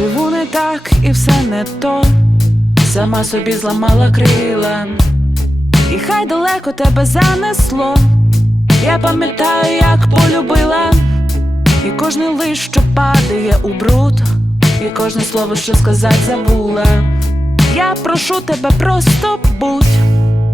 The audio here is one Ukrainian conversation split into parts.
Живу не так і все не то, сама собі зламала крила, і хай далеко тебе занесло. Я пам'ятаю, як полюбила, і кожний лист, що падає у бруд, і кожне слово, що сказать, забула. Я прошу тебе, просто будь,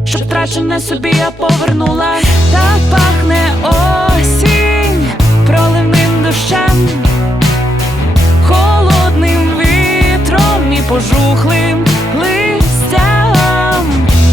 щоб втрачене собі я повернула. Так пахне осінь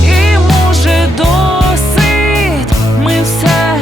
і може досить, ми все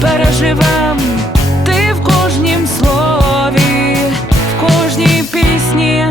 переживем. Ти в кожнім слові, в кожній пісні.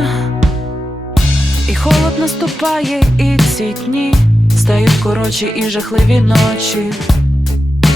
І холод наступає, і ці дні стають коротші і жахливі ночі.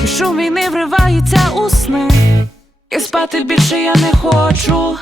І шум війни вривається у сни, і спати більше я не хочу.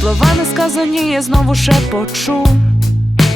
Слова не сказані, я знову шепочу,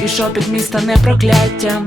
і шопіт міста не прокляття.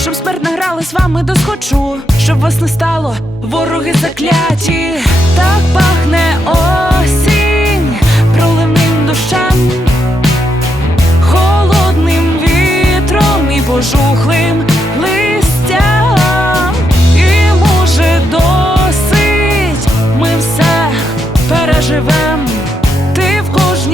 Щоб смерть не з вами досхочу, щоб вас не стало, вороги закляті, так пахне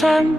дощем,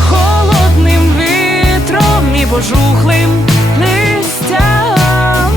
холодним вітром і пожухлим листям.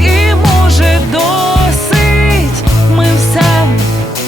І може досить, ми все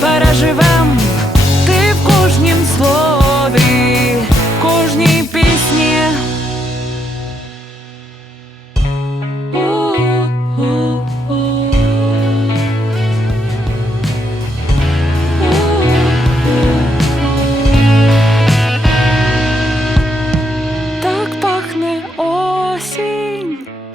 переживем.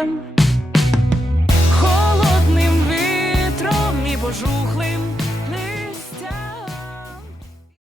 time.